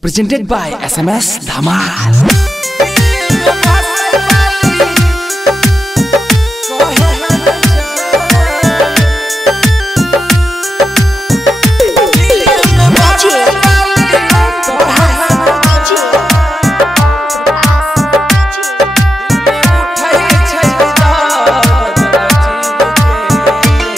Presented by SMS Dhamal.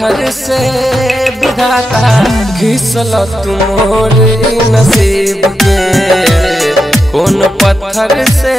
पत्थर से विधाता घिसल तुमोर नसीब के। कौन पत्थर से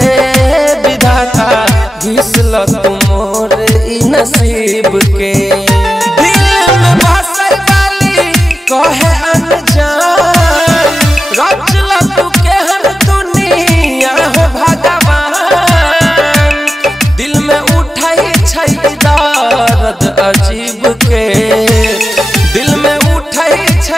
विधाता घिसल तुमोर नसीब के।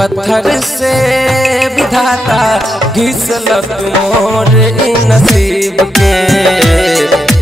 पत्थर से विधाता घिसल तुमोर ई नसीब के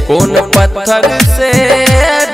कौन पत्थर से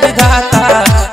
विधाता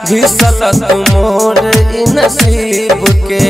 घिसल तुमोर ई नसीब के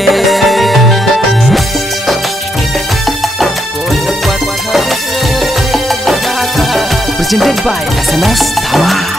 Presented by SMS Dhamal.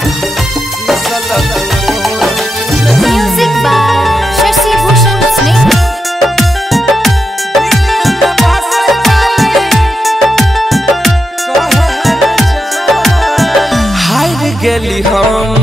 गेली हम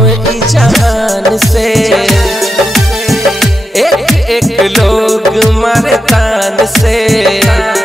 जहान से। एक एक लोग मारे तान से।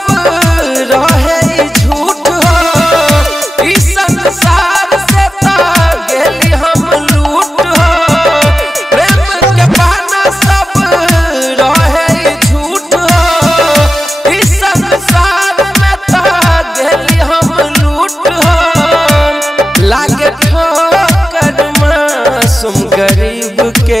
मासूम गरीब के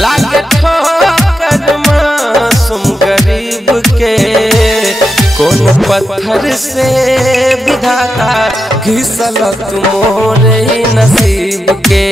लागे ठोकर मासूम गरीब के। कौन पत्थर से विधाता घिसल तुमोर ई नसीब के।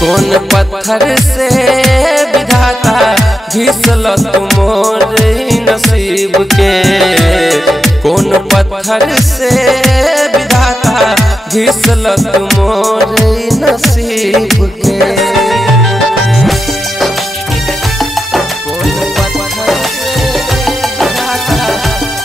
कौन पत्थर से विधाता घिसल तुमोर ई नसीब के। कौन पत्थर से विधाता घिसल मोरे नसीब के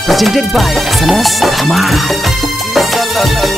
Presented by SMS Dhamal.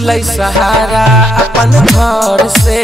छूटलै सहारा अपन घर से।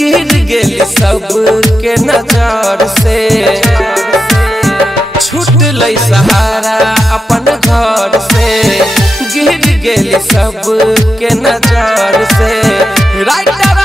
गिर गेल सब के नज़र से। छूटलै सहारा अपन घर से। गिर गेल सब के नज़र से। राइटर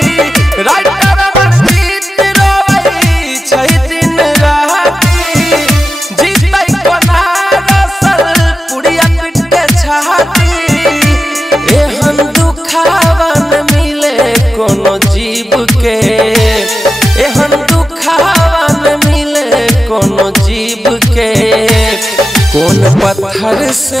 कौन पत्थर से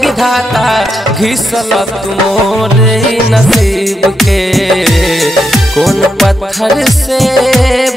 विधाता घिसल तुमोर नसीब के? कौन पत्थर से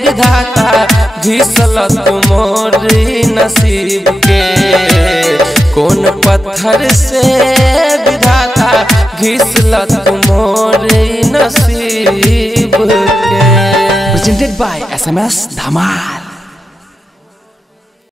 विधाता घिसल तुमोरी नसीब के? कौन पत्थर से विधाता घिसल तुमोरी नसीब के? Presented by SMS Dhamal.